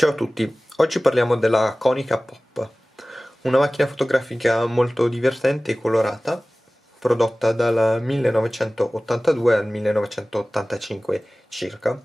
Ciao a tutti, oggi parliamo della Konica Pop, una macchina fotografica molto divertente e colorata, prodotta dal 1982 al 1985 circa.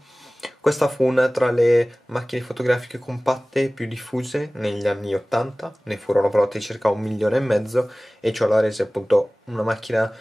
Questa fu una tra le macchine fotografiche compatte più diffuse negli anni 80, ne furono prodotte circa un milione e mezzo e ciò la rese appunto una macchina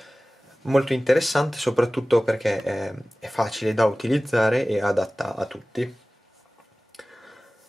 molto interessante soprattutto perché è, è facile da utilizzare e adatta a tutti.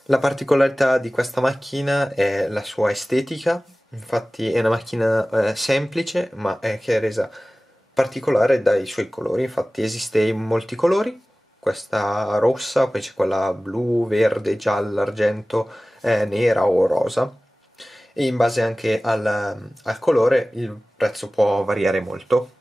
La particolarità di questa macchina è la sua estetica, infatti è una macchina eh, semplice ma è che è resa particolare dai suoi colori, infatti esiste in molti colori, questa rossa, poi c'è quella blu, verde, gialla, argento, eh, nera o rosa. E in base anche al, al colore il prezzo può variare molto.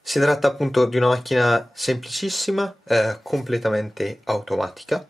Si tratta appunto di una macchina semplicissima, eh, completamente automatica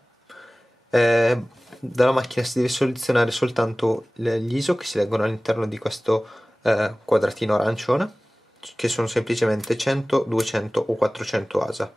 eh, dalla macchina si deve selezionare soltanto gli ISO che si leggono all'interno di questo eh, quadratino arancione che sono semplicemente 100, 200 o 400 ASA.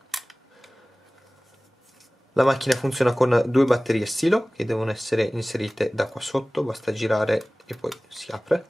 La macchina funziona con due batterie stilo che devono essere inserite da qua sotto, basta girare e poi si apre.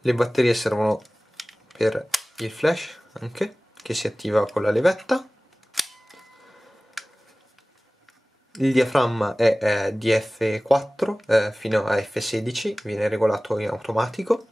Le batterie servono per il flash anche, che si attiva con la levetta Il diaframma è eh, di F4 eh, fino a F16, viene regolato in automatico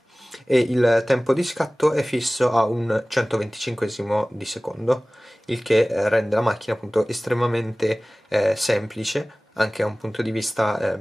e il tempo di scatto è fisso a un 125 di secondo, il che eh, rende la macchina appunto estremamente eh, semplice anche da un punto di vista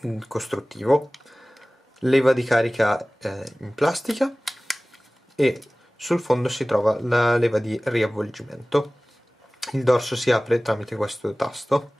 ehm, costruttivo. Leva di carica eh, in plastica e sul fondo si trova la leva di riavvolgimento il dorso si apre tramite questo tasto.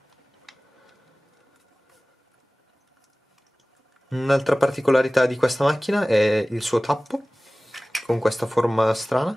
Un'altra particolarità di questa macchina è il suo tappo con questa forma strana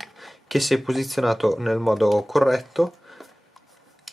che se posizionato nel modo corretto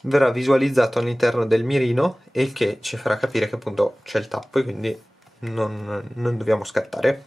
verrà visualizzato all'interno del mirino e che ci farà capire che appunto c'è il tappo e quindi non, non dobbiamo scattare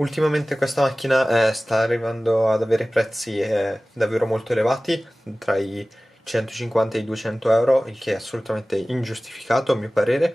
Ultimamente questa macchina eh, sta arrivando ad avere prezzi eh, davvero molto elevati, tra i 150 e i 200 euro, il che è assolutamente ingiustificato a mio parere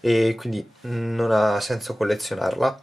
e quindi non ha senso collezionarla.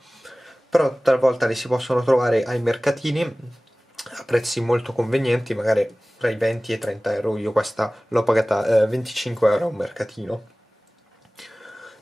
Però talvolta li si possono trovare ai mercatini a prezzi molto convenienti, magari tra i 20 e i 30 euro. Io questa l'ho pagata eh, 25 euro a un mercatino.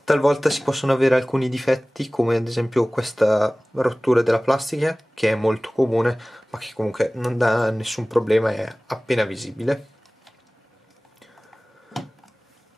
Talvolta si possono avere alcuni difetti, come ad esempio questa rottura della plastica, che è molto comune, ma che comunque non dà nessun problema, è appena visibile.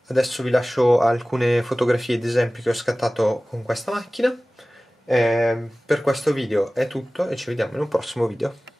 Adesso vi lascio alcune fotografie ed esempi che ho scattato con questa macchina. Eh, per questo video è tutto e ci vediamo in un prossimo video.